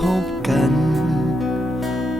พบกัน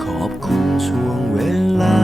ขอบคุณช่วงเวลา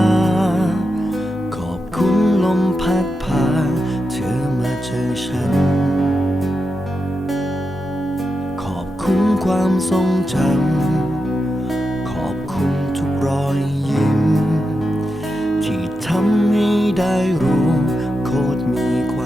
ขอบคุณลมพัดพาเธอมาเจอฉัน ขอบคุณความทรงจำ ขอบคุณทุกรอยยิ้ม ที่ทำให้ได้รู้โคตรมีความ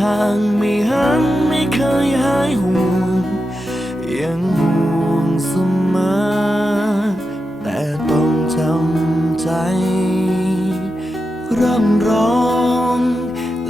ห่างไม่หันไม่เคยหายห่วงยังห่วงเสมอ แต่ต้องจำใจ ร่ำร้อง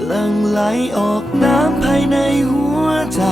หลั่งไหลออกน้ำภายในหัวใจ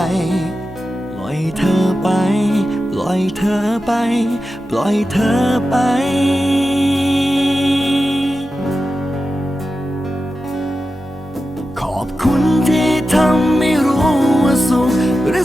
ปล่อยเธอไป ปล่อยเธอไป ปล่อยเธอไป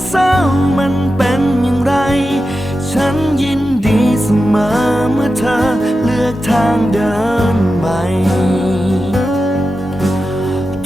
เศร้ามันเป็นอย่างไร ฉันยินดีเสมอเมื่อเธอเลือกทางเดินใหม่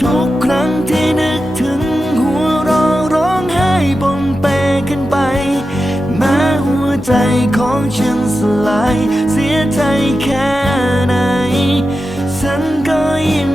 ทุกครั้งที่นึกถึงหัวร้องร้องไห้บนเปขึ้นไป แม้หัวใจของฉันสลาย เสียใจแค่ไหน ฉันก็ยิน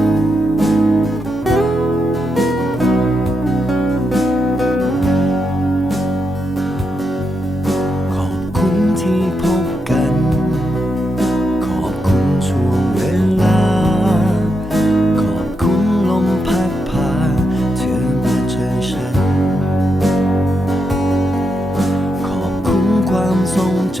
ทรงจ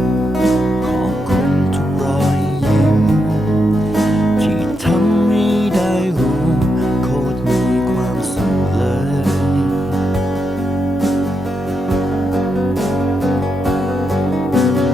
ำขอบคุณทุกรอยยิ้ม ที่ทำให้ได้รู้โคตรมีความสุขเลย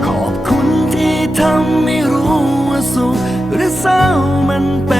ขอบคุณที่ทำให้รู้ว่าสุขหรือเศร้ามันเป็น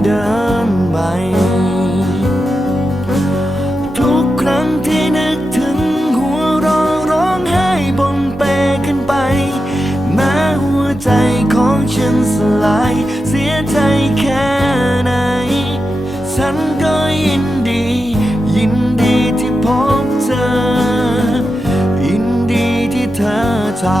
จา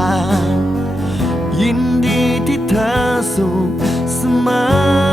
ยินดีที่เธอสุขเสมอ